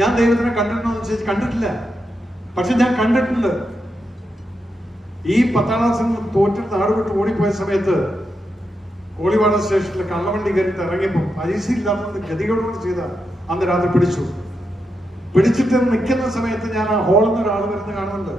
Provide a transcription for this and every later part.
ഞാൻ ദൈവത്തിനെ കണ്ടിട്ടുണ്ടോ എന്ന് ചോദിച്ചാൽ കണ്ടിട്ടില്ല. പക്ഷെ ഞാൻ കണ്ടിട്ടുണ്ട്. ഈ പത്താം ക്ലാസ് തോറ്റിട്ട് നാടുവിട്ട് വിട്ട് ഓടിപ്പോയ സമയത്ത് കോളിവാട സ്റ്റേഷനിൽ കള്ളവണ്ടി കയറിയിട്ട് ഇറങ്ങിയപ്പോൾ പൈസ ഇല്ലാത്തത് ഗതികളോട് ചെയ്ത അന്ന് രാത്രി പിടിച്ചു. പിടിച്ചിട്ട് നിൽക്കുന്ന സമയത്ത് ഞാൻ ആ ഹോളിൽ നിന്ന് ഒരാൾ വരുന്ന കാണുന്നുണ്ട്.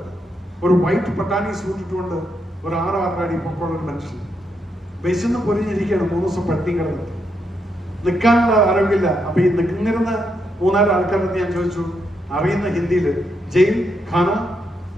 ഒരു വൈറ്റ് പട്ടാണി സൂട്ടിട്ടുകൊണ്ട് ഒരു ആറ് ആറര അടി പൊക്കമുള്ള ഒരു മനുഷ്യൻ. വിശന്ന് പൊരിഞ്ഞിരിക്കുകയാണ് മൂന്ന് ദിവസം പട്ടിയും കിടന്നിട്ട്. നിൽക്കാനുള്ള ആരോഗ്യമില്ല അപ്പൊ ഈ നിന്നിരുന്ന മൂന്നാൽ ആൾക്കാരുടെ ഞാൻ ചോദിച്ചു അറിയുന്ന ഹിന്ദിയിൽ ജയിൽ ഖാന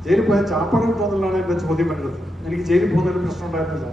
ജയിലിൽ പോയാൽ ചാപ്പാട് കിട്ടുമെന്നുള്ളതാണ് എന്റെ ചോദ്യം വരുന്നത്. എനിക്ക് ജയിലിൽ ഒരു പ്രശ്നം ഉണ്ടായിരുന്നില്ല.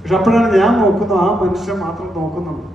പക്ഷെ അപ്പോഴാണ് ഞാൻ നോക്കുന്നത് ആ മനുഷ്യൻ മാത്രം നോക്കുന്നുണ്ട്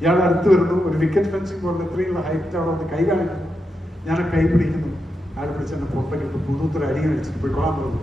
ഇയാൾ അടുത്ത് വരുന്നു ഒരു വിക്കറ്റ് ഫെൻസിങ് പോലെ ഇത്രയുള്ള ഹൈറ്റ് അവിടെ വന്ന് കൈ കാണിക്കുന്നു. ഞാൻ കൈ പിടിക്കുന്നു. അയാൾ പിടിച്ച് എന്നെ പുറത്തേക്ക് പുതുത്തര അടി കഴിച്ചിട്ട് പോയിക്കോളാൻ പറഞ്ഞു.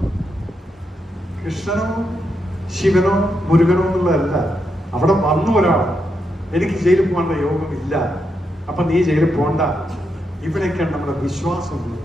കൃഷ്ണനോ ശിവനോ മുരുകനോ എന്നുള്ളതല്ല അവിടെ വന്നു ഒരാൾ എനിക്ക് ജയിലിൽ പോകേണ്ട യോഗമില്ല. അപ്പൊ നീ ജയിലിൽ പോണ്ട. ഇവിടെയൊക്കെയാണ് നമ്മുടെ വിശ്വാസം ഉള്ളത്